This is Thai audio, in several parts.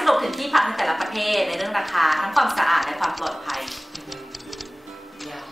สรุปถึงที่พักในแต่ละประเทศในเรื่องราคาทั้งความสะอาดและความปลอดภัย ยาว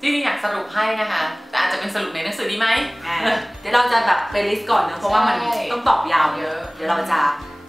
จริงๆอยากสรุปให้นะคะ แต่อาจจะเป็นสรุปในหนังสือดีไหม อ่าเดี๋ยวเราจะแบบไปลิสต์ก่อนนะเพราะว่ามันใช่ ต้องตอบยาวเยเยอะอะ เดี๋ยวเราจะ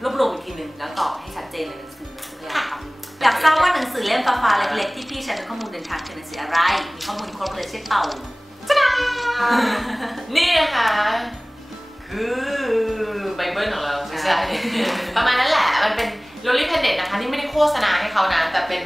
รวบรวมอีกทีหนึ่งแล้วตอบให้ชัดเจนในหนังสือทุกอย่างครับอยากทราบว่าหนังสือเล่มฟ้าๆเล็กๆที่พี่ใช้เป็นข้อมูลเดินทางคือหนังสืออะไร มีข้อมูลครบเลยใช่เปล่า นี่นะคะ คือไบเบิลของเราไม่ใช่ ประมาณนั้นแหละ มันเป็นโ o ลิ p เพนเ t นะคะนี่ไม่ได้โฆษณาให้เขานะ แต่เป็น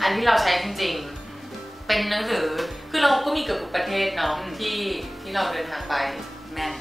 อันที่เราใช้จริงๆ เป็นหนังสือคือเราก็มีเกือบทุกประเทศเนาะอืมที่ที่เราเดินทางไปแม่น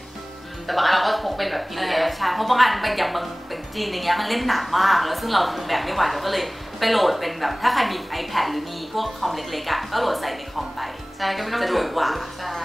อืมแต่บางอันเราก็พกเป็นแบบเอ PDF อใช่เพราะบางอันเป็นอย่างบางเป็นจีนอย่างเงี้ยมันเล่มหนามาก แล้วซึ่งเราคงแบบไม่ไหวเราก็เลยไปโหลดเป็นแบบถ้าใครมี iPad หรือมีพวกคอมเล็กๆอะก็โหลดใส่ในคอมไป ใช่ก็ไม่ต้องสะดวกกว่าใช่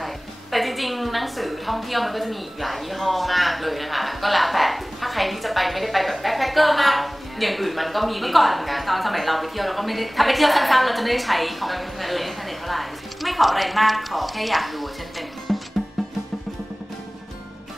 แต่จริงๆ หนังสือท่องเที่ยวมันก็จะมีอีกหลายยี่ห้อมากเลยนะคะ ก็แล้วแต่ถ้า ใครที่จะไปไม่ได้ไปแบบ backpacker มาก อย่างอื่นมันก็มีเมื่อก่อนเหมือนกันตอนสมัยเราไปเที่ยวเราก็ไม่ได้ถ้าไปเที่ยวสั้นๆเราจะไม่ได้ใช้ของเราเอไม่อได้อินเทอร์เน็ตเท่าไหร่ ไม่ขออะไรมากขอแค่อยากดูเช่นเป็น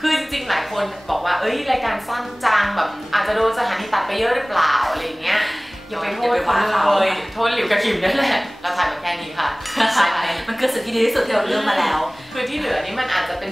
คือจริงๆหลายคนบอกว่าเอ้ยรายการสั้นจังแบบอาจจะโดนสถานีตัดไปเยอะหรือเปล่าอะไรอย่างเงี้ยอย่าไปโทษเขาเลยโทษหลิวกับขิมนั่นแหละเราถ่ายมาแค่นี้ค่ะใช่มันคือสิ่งที่ดีที่สุดที่เราเลือกมาแล้ว คือที่เหลือนี่มันอาจจะเป็น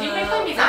ที่ไม่ค่อยมีสา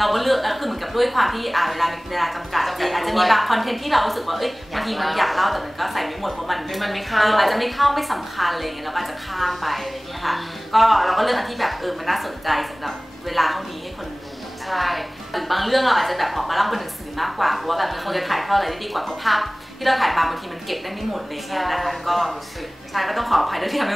เราก็เลือกแล้วคือเหมือนกับด้วยความที่อ่าเวลาเวลาจำกัดจำกัดอาจจะด้มีวยบางคอนเทนต์ที่เรารู้สึกว่าเอ้ยอยากบางทีมันเล่าอยากเล่าแต่มันก็ใส่ไม่หมดเพราะมันหรือมันไม่เอเข้าออาจจะไม่เข้าไม่สำคัญอะไรอย่างเงี้ยเราก็อาจจะข้ามไปอะไรอย่างเงี้ยค่ะอืมก็เราก็เลือกอันที่แบบเออมันน่าสนใจสำหรับเวลาเท่านี้ให้คนดูนะคะใช่หรือบางเรื่องเราอาจจะแบบออกมาเล่าบนหนังสือมากกว่าเพราะว่าแบบมันคงจะถ่ายทอดอะไรได้ดีกว่าเพราะภาพที่เราถ่ายมาบางทีมันเก็บได้ไม่หมดเลยางเงี้ยนะคะก็รู้สึกใช่ก็ต้องขออภัยด้วยที่ทำให้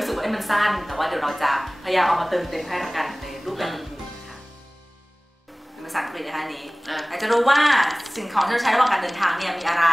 รู้สึกว่าเอ้ยมันสั้น แต่ว่าเดี๋ยวเราจะพยายามเอามาเติมเต็มให้ละกัน ษาอังกฤษนะคะอันนี้อะอยากจะรู้ว่าสิ่งของที่เราใช้ระหว่างการเดินทางเนี่ยมีอะไร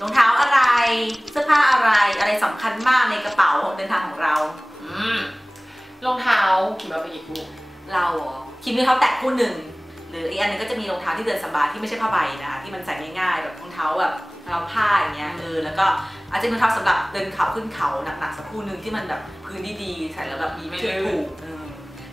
รองเท้าอะไร เสื้อผ้าอะไรอะไรสำคัญมากในกระเป๋าเดินทางของเราอืมรองเท้าขิมเอาไปกี่คู่เราเหรอคิมมีรองเท้าแตะคู่หนึ่งหรืออีกอันหนึงก็จะมีรองเท้าที่เดินสบายที่ไม่ใช่ผ้าใบนะคะที่มันใส่ง่ายๆแบบรองเท้าแบบรองเท้าผ้าอย่างเงี้ยเออแล้วก็อาจจะเป็นรองเท้าสำหรับเดินเขาขึ้นเขาหนักๆสักคู่หนึ่งที่มันแบบพื้นดีๆใส่แล้วแบบมีไม่ลื่นถูกเออ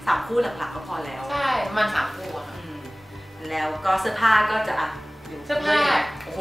สามคู่หลักๆก็พอแล้ว ใช่ประมันสามคู่อะค่ะอืม แล้วก็เสื้อผ้าก็จะอะยู่เสื้อผ้าโอ้โห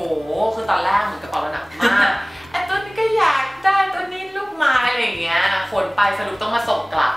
คือตอนแรกเหมือนกระเป๋าเราหนักมากไอ้ตัวนี้ก็อยากได้ตัวนี้ลูกไม้อะไรอย่างเงี้ยขนไปสรุปต้องมาส่งกลับ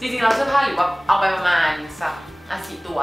จริงๆเราเสื้อผ้าหรือว่าเอาไปประมาณสักอะสี่ตัว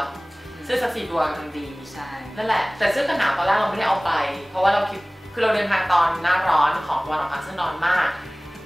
เสื้อสักสี่ตัวกำลังดีใช่นั่นแหละ แต่เสื้อกันหนาวตอนแรกเราไม่ได้เอาไป เพราะว่าเราคิดคือเราเดินทางตอนหน้าร้อนของวันออกพรรษซึ่งร้อนมาก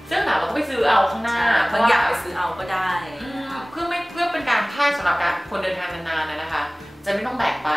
เสื้อกันหนาวเราก็ไปซื้อเอาข้างหน้าเพบางราะอย่างว่าไปซื้อเอาก็ได้อืมเพื่อไม่เพื่อเป็นการค่าสำหรับการคนเดินทางนานๆนะนะคะ จะไม่ต้องแบกไป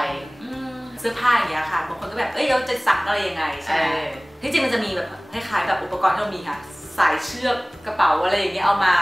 อืมเสื้อผ้าอย่างเงี้ยค่ะบางคนก็แบบเอ้ยเราจะสั่งอะไรยังไงใช่ไหมเออที่จริงมันจะมีแบบคล้ายๆแบบอุปกรณ์ที่เรามีค่ะ สายเชือกกระเป๋าอะไรอย่างเงี้ยเอามา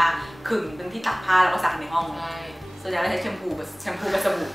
ขึงเป็นที่ตากผ้าแล้วก็ซักในห้องใช่ส่วนใหญ่เราใช้แชมพูกับแชมพูกับสบู่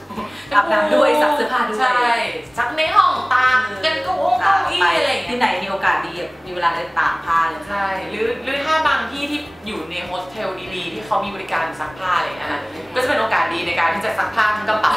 อาบน้ำด้วยซักเสื้อผ้าด้วยใช่ซักในห้องตากกันเก็โอ้ตาเก้ากอี้ไปอะไรอย่างเงี้ที่ไหนมีโอกาสดีมีเวลาได้ตากผ้าเลยใช่หรือหรือถ้าบางที่ที่อยู่ในโฮสเทลดีๆที่เขามีบริการซักผ้าอะไรอย่างเงี้ยนะก็จะเป็นโอกาสดีในการที่จะซักผ้าทั้งกระเป๋า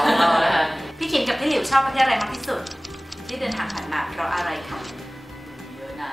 ขิมกับพี่หลิวชอบประเทศอะไรมากที่สุด ที่เดินทางผ่านมาเพราะอะไรคะเยอะนะ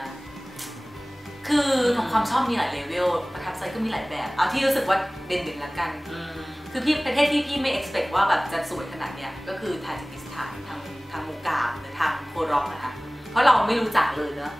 คือของความชอบมีหลายเลเวลประทับใจก็มีหลายแบบ เอาที่รู้สึกว่าเด่นๆละกันอืมคือพี่ประเทศที่พี่ไม่ expect ว่าแบบจะสวยขนาดเนี้ยก็คือทาจิกิสถานทางทางมูร์กาบหรือทางโคร็อกนะคะเพราะเราไม่รู้จักเลยเนอะ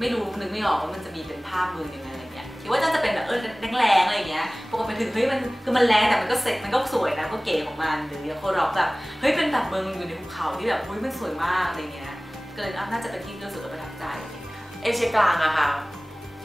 ไม่รู้นึกไม่ออกว่ามันจะมีเป็นภาพมือยังไงอะไรเงี้ย คิดว่าน่าจะเป็นแบบเออแล้งๆอะไรเงี้ยปกติไปถึงเฮ้ยมันคือมันแรงแต่มันก็เสร็จมันก็สวยนะก็เก๋ของมันหรืออย่างโคร็อกแบบเฮ้ยเป็นแบบเมืองอยู่ในภูเขาที่แบบเฮ้ยมันสวยมากอะไรเงี้ยก็เลยน่าจะเป็นที่รู้สึกว่าประทับใจอะไรเงี้ยค่ะเอเชียกลางอะค่ะ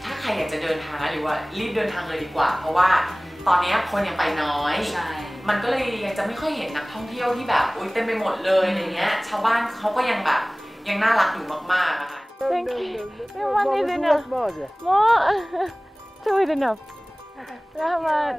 ถ้าใครอยากจะเดินทางนะหรือว่ารีบเดินทางเลยดีกว่า เพราะว่าตอนเนี้ยคนยังไปน้อยใช่มันก็เลยยังจะไม่ค่อยเห็นนักท่องเที่ยวที่แบบอุ้ยเต็มไปหมดเลยอืมอะไรเงี้ย ชาวบ้านเขาก็ยังแบบยังน่ารักอยู่มากๆอะค่ะ Thank you. One is enough. More. Two is enough. Rahmat.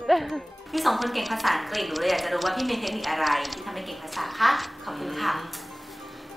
พี่สองคนเก่งภาษาอังกฤษหนูเลยอยากจะรู้ว่าพี่มีเทคนิคอะไรที่ทำให้เก่งภาษาคะขอบคุณค่ะ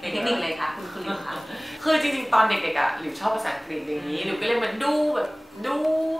มีเทคนิคเลยค่ะคุณคุณลิวค่ะคือจริงๆ ตอนเด็กๆอะหลิวชอบภาษาอังกฤษอย่างนี้หลิวก็เลยเหมือนดูแบบดู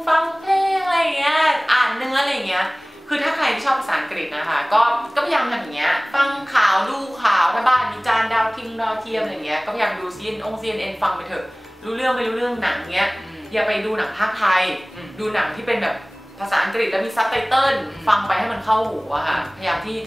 ฟังเพลงอะไรอย่างเงี้ยอ่านเนื้ออะไรอย่างเงี้ยคือถ้าใครที่ชอบภาษาอังกฤษนะคะ ก็ก็พยายามทำอย่างเงี้ยฟังข่าวดูข่าวถ้าบ้านมีจานดาวทิงดาวเทียมอะไรอย่างเงี้ยก็พยายามดูซีนองซีนเอ็นฟังไปเถอะรู้เรื่องไม่รู้เรื่องหนังเงี้ย อย่าไปดูหนังภาคไทยอืมดูหนังที่เป็นแบบภาษาอังกฤษแล้วมีซับไตเติลอืมฟังไปให้มันเข้าหูอะค่ะพยายามที่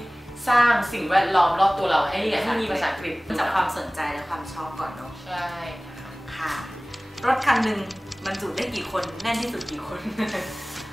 สร้างสิ่งแวดล้อมรอบตัวเราให้ให้มีภาษาอังกฤษจากความสนใจและความชอบก่อนเนาะใช่ค่ะรถคันหนึ่งบรรจุได้กี่คนแน่นที่สุดกี่คน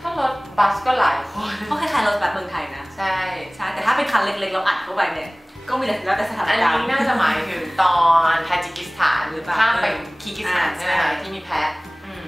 ถ้ารถบัสก็หลายคนก็คล้ายๆรถบัสเมืองไทยนะใช่ใช่แต่ถ้าเป็นคันเล็กๆเราอัดเข้าไปเนี่ยก็มีแต่แล้วแต่สถานอันการณ์นี้น่าจะหมายถึงตอนทาจิกิสถานหรือเปล่าข้ามไปคีร์กิสถานอ่าใช่ไหมคะใช่ที่มีแพะ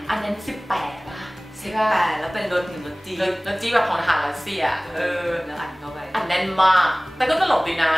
อืมอันนั้น 18ป่ะสิบแปดแล้วเป็นรถหนึ่งรถจีรถรถจี้แบบของทหารรัสเซีย เออ แล้วอัดเข้าไป อันแน่นมาก แต่ก็ตลกดีนะ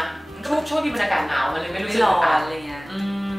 ช่วงช่วงที่บรรยากาศหนาวมันเลยไม่รู้ไม่สึกร้ออันดอะไรเงี้ย อืม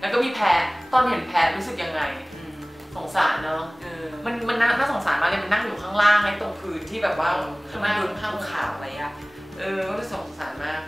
แล้วก็มีแพะตอนเห็นแพะรู้สึกยังไงอืมสงสารเนาะเออมันมันน่าน่าสงสารมากเลยมันนั่งอยู่ข้างล่างไอ้ตรงพื้นที่แบบว่าคือมัมันนดูดูข้าข้างงขาขาววไปอะเออก็จะสงสารมาก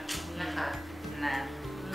นะคะนะ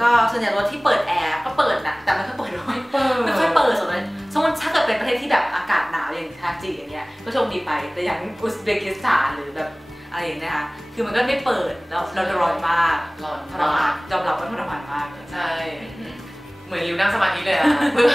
ก็ส่วนใหญ่รถที่เปิดแอร์ก็เปิดนะแต่ไม่ค่อยเปิดน้อยเปิดไม่ค่อยเปิดส่วนนั้นสมมติถ้าเกิดเป็นประเทศที่แบบอากาศหนาวอย่างทาจิอย่างเงี้ยก็โชคดีไปแต่อย่างอุซเบกิสถานหรือแบบอะไรอย่างเงี้ยนะคะคือมันก็ไม่เปิดแล้วเราร้อนมากร้อนทรมามานกยอมรับว่าทรมานมากใช่เหมือนริวนั่งสมาธิเลยอะเพื่อ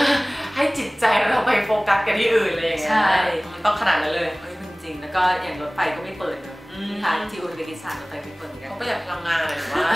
ให้จิตใจเราไปโฟกัสกันที่อื่นเลยอย่างเงี้ยใช่มันต้องขนาดนั้นเลยเอ้ยมันจริงแล้วก็อย่างรถไฟก็ไม่เปิดเนอะอืมค่ะที่อุซเบกิสถานรถไฟไม่เปิดเหมือนกันเขาประหยัดพลังงานหรือว่า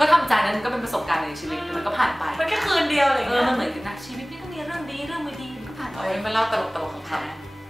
ก็ทำใจนั้นก็เป็นประสบการณ์ในชีวิตมันก็ผ่านไป มันแค่คืนเดียวอะไรอย่างเออเงี้ยมันเหมือนกันนะชีวิตไม่ต้องมีเรื่องดีเรื่องไม่ดีมันก็ผ่านไปเอาไว้มาเล่าตลกตลกๆขำ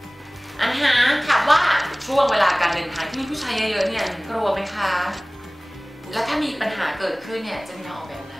ๆอันฮะถามว่าช่วงเวลาการเดินทางที่มีผู้ชายเยอะๆเนี่ยกลัวไหมคะ แล้วถ้ามีปัญหาเกิดขึ้นเนี่ยจะมีทางออกแบบไหน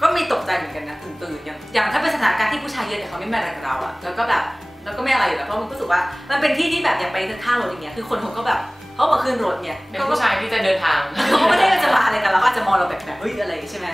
ก็มีตกใจเหมือนกันนะตื่นตื่นๆอย่างอย่างถ้าเป็นสถานการณ์ที่ผู้ชายเยอะเนี่ยเขาไม่มาอะไรกับเราอะแล้วก็แบบแล้วก็ไม่อะไรอยู่แล้วเพราะมันก็รู้สึกว่ามันเป็นที่ที่แบบอย่างไปท่ารถอย่างเงี้ยคือคนเขาก็แบบ เขามาขึ้นรถเนี่ยเป็นเขาก็ผู้ชายที่จะเดินทางเขาก็ไม่ได้จะมาอะไรกันเราก็อาจจะมองเราแบบแบบเฮ้ยอะไรใช่ไหม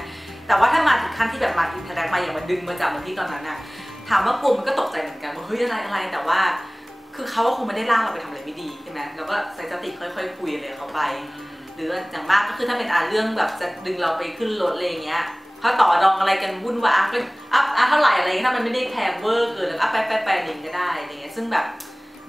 แต่ว่าถ้ามาถึงขั้นที่แบบมา interact มาอย่างมาดึงมาจากเหมือนที่ตอนนั้นอะถามว่ากลัวมันก็ตกใจเหมือนกันว่าเฮ้ยอะไรอะไรแต่ว่า คือเขาก็คงไม่ได้ลากเราไปทำอะไรไม่ดีใช่ไหมเราก็ใช้สติค่อยๆคุยอะไรกับเขาไป หรืออย่างมากก็คือถ้าเป็นอ่าเรื่องแบบจะดึงเราไปขึ้นรถอะไรอย่างเงี้ยเขาต่อรองอะไรกันวุ่นวายอะก็ up อะเท่าไหร่อะไรเงี้ยถ้ามันไม่ได้แพงเวอร์เกินแล้ว up ไปไปไปอะไรอย่างเงี้ยก็ได้อะไรเงี้ยซึ่งแบบ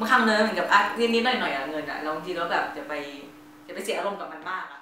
บางครั้งเนอะเหมือนกับอะนิดๆหน่อยๆอะเงินอะเราบางทีเราแบบจะไปจะไปเสียอารมณ์กับมันมากอะ